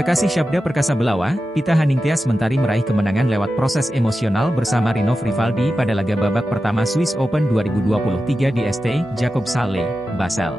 Kekasih Syabda Perkasa Belawa, Pita Haningtyas Mentari meraih kemenangan lewat proses emosional bersama Rinov Rivaldi pada laga babak pertama Swiss Open 2023 di ST, Jacob Sale, Basel.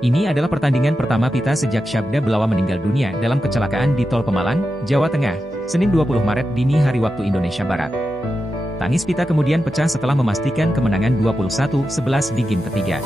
Ini adalah pertandingan pertama Pita sejak Syabda Belawa meninggal dunia dalam kecelakaan di Tol Pemalang, Jawa Tengah, Senin 20 Maret dini hari waktu Indonesia Barat. Tangis Pita kemudian pecah setelah memastikan kemenangan 21-11 di game ketiga.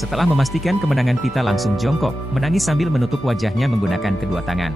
Setelah memastikan kemenangan Pita langsung jongkok, menangis sambil menutup wajahnya menggunakan kedua tangan.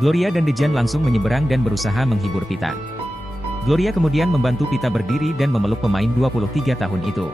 Gloria dan Dejan langsung menyeberang dan berusaha menghibur Pita. Gloria kemudian membantu Pita berdiri dan memeluk pemain 23 tahun itu.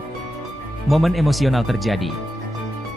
Momen emosional terjadi.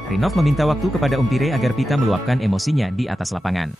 Rinov meminta waktu kepada Umpire agar Pita meluapkan emosinya di atas lapangan.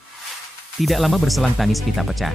Tidak lama berselang tangis Pita pecah.